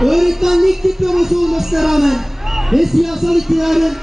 öğretmenlik diploması olmasına rağmen ve siyasal iktidarın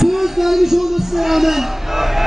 söz vermiş olmasına rağmen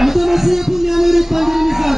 ataması yapılmayan öğretmenlerimiz var.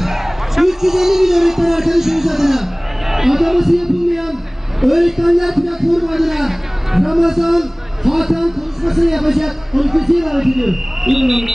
350 bin öğretmen arkadaşımız adına ataması yapılmayan öğretmenler platformu adına Ramazan Hakan konuşmasını yapacak. Davet ediyorum. Buyurun.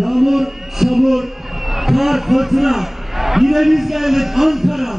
Yağmur, çamur, kar, fırtına. Yine biz geldik Ankara.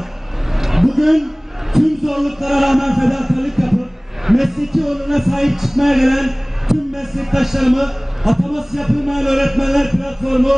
Bugün tüm zorluklara rağmen fedakarlık yapıp mesleki onuruna sahip çıkmaya gelen tüm meslektaşlarımı ataması yapılmayan öğretmenler platformu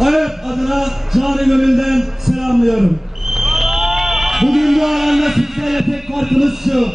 AÖP adına canı gönülden selamlıyorum. Bugün bu alanda sizlerle tek farkımız şu.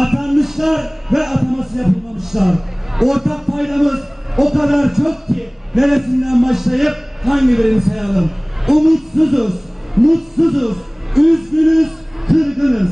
Atanmışlar ve ataması yapılmamışlar. Ortak paydamız o kadar çok ki neresinden başlayıp hangi birini sayalım. Umutsuzuz, mutsuzuz, üzgünüz, kırgınız.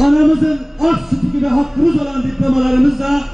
Anamızın ak sütü gibi hakkımız olan diplomalarımızla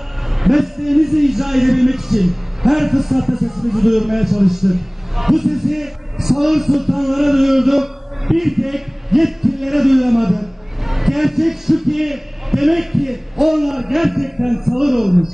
mesleğimizi icra edebilmek için her fırsatta sesimizi duyurmaya çalıştık. Bu sesi sağır sultanlara duyurduk, bir tek yetkililere duyuramadık. Gerçek şu ki demek ki onlar gerçekten sağır olmuş.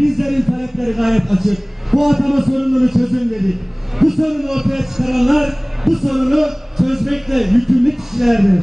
Bizlerin talepleri gayet açık. Bu atama sorununu çözün dedik. Bu sorunu ortaya çıkaranlar bu sorunu çözmekle yükümlü kişilerdir.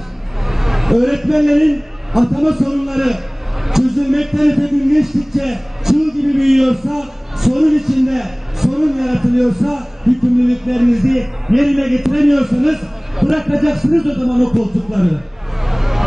Öğretmenlerin atama sorunları çözülmekten öte çığ gibi büyüyorsa, sorun içinde sorun yaratılıyorsa, yükümlülüklerinizi yerine getiremiyorsanız bırakacaksınız o zaman o koltukları.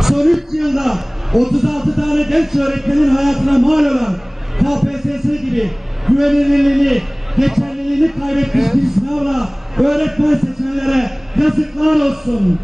Son 3 yılda 36 tane genç öğretmenin hayatına mal olan KPSS gibi güvenilirliğini, geçerliliğini kaybetmiş bir sınavla öğretmen seçmenlere yazıklar olsun.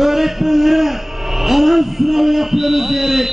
Öğretmenlere alan sınavı yapıyoruz diyerek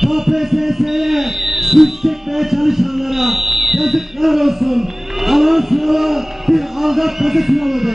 KPSS'ye süs çekmeye çalışanlara yazıklar olsun. Alan sınavı bir aldatmaca sınavıdır.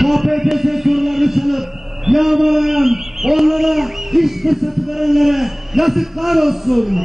KPSS sorularını çalıp yağmalayan, onlara iş fırsatı verenlere yazıklar olsun.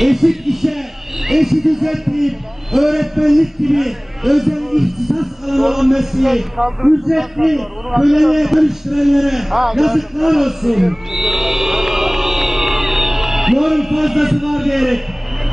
Eşit işe, eşit ücret deyip öğretmenlik gibi özel ihtisas alanı olan mesleği ücretli köleliğe dönüştürenlere yazıklar olsun. Yorum fazlası var diyerek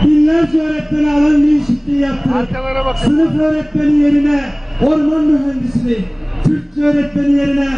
binlerce öğretmeni alan değişikliği yaptırıp Arkalara bakın. sınıf öğretmeni yerine orman mühendisini, Türkçe öğretmeni yerine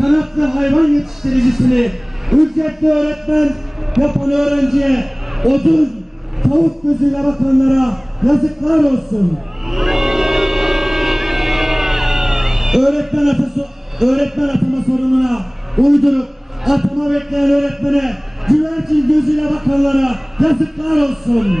kanatlı hayvan yetiştiricisini, ücretli öğretmen yapan öğrenciye odun, tavuk gözüyle bakanlara yazıklar olsun. Öğretmen atası, öğretmen atama sorununa uydurup atama bekleyen öğretmene güvercin gözüyle bakanlara yazıklar olsun.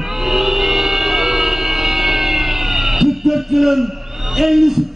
44 yılın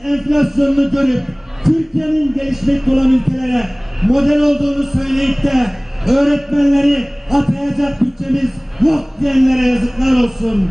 enflasyonunu görüp Türkiye'nin gelişmekte olan ülkelere model olduğunu söyleyip de öğretmenleri atayacak bütçemiz yok diyenlere yazıklar olsun.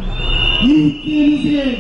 Yiğitliğimizi,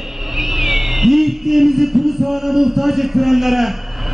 yiğitliğimizi kuru soğana muhtaç ettirenlere,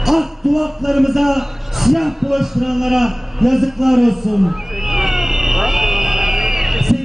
ak duvaklarımıza siyah bulaştıranlara yazıklar olsun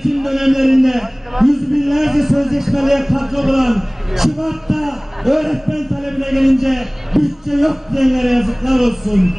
seçim dönemlerinde yüz binlerce sözleşmeliğe katkı bulan Şubat'ta öğretmen talebine gelince bütçe yok diyenlere yazıklar olsun.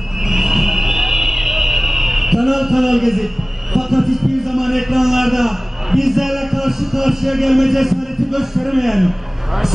Kanal kanal gezip fakat hiçbir zaman ekranlarda bizlerle karşı karşıya gelme cesareti gösteremeyen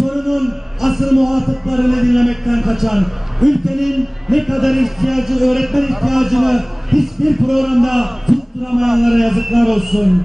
sorunun asıl muhataplarını dinlemekten kaçan ülkenin ne kadar ihtiyacı öğretmen ihtiyacını hiçbir programda tutturamayanlara yazıklar olsun.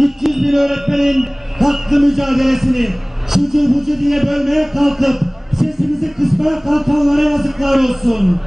300 bin öğretmenin haklı mücadelesini şucu bucu diye bölmeye kalkıp sesimizi kısmaya kalkanlara yazıklar olsun.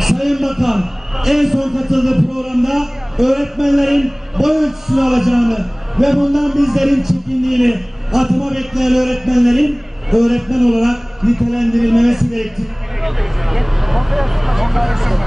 Sayın Bakan en son katıldığı programda öğretmenlerin boy ölçüsünü alacağını ve bundan bizlerin çekindiğini atama bekleyen öğretmenlerin öğretmen olarak nitelendirilmemesi gerektiğini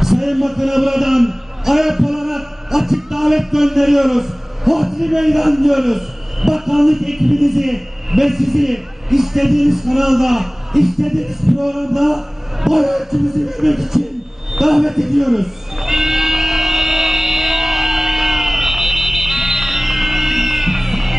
Sayın Bakan'a buradan ayak olarak açık davet gönderiyoruz. Hodri meydan diyoruz. Bakanlık ekibinizi ve sizi istediğiniz kanalda, istediğiniz programda bu ölçümüzü vermek için davet ediyoruz.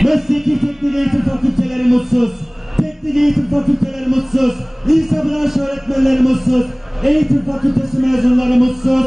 Mesleki teknik eğitim fakülteleri mutsuz. Teknik eğitim fakülteleri mutsuz. Lise branş öğretmenleri mutsuz. Eğitim fakültesi mezunları mutsuz.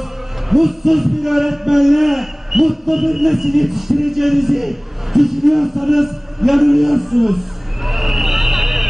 Mutsuz bir öğretmenle mutlu bir nesil yetiştireceğinizi düşünüyorsanız yanılıyorsunuz.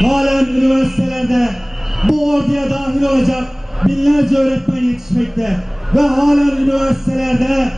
Halen üniversitelerde bu orduya dahil olacak binlerce öğretmen yetişmekte ve halen üniversitelerde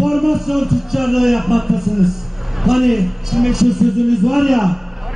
formasyon tüccarlığı yapmaktasınız. Hani şimdi şu sözümüz var ya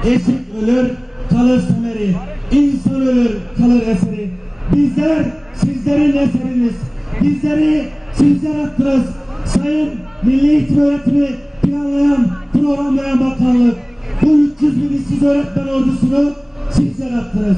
eşit ölür kalır semeri, insan ölür kalır eseri. Bizler sizlerin eseriniz. Bizleri sizler attınız. Sayın Milli Eğitim Öğretimi planlayan, programlayan bakanlık bu 300 bin işsiz öğretmen ordusunu sizler attınız.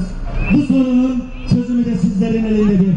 Bu sorunun çözümü de sizlerin elindedir.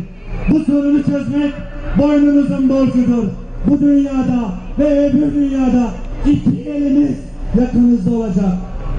Bu sorunu çözmek boynunuzun borcudur. Bu dünyada ve öbür dünyada iki elimiz yakınızda olacak.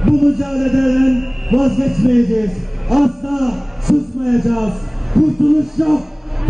Bu mücadeleden vazgeçmeyeceğiz. Asla susmayacağız. Kurtuluş yok.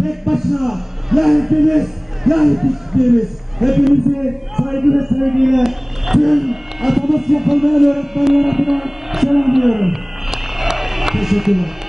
Tek başına ya hepimiz ya hiçbirimiz. Hepinizi saygı ve sevgiyle tüm ataması yapılmayan öğretmenler adına selamlıyorum. Teşekkürler.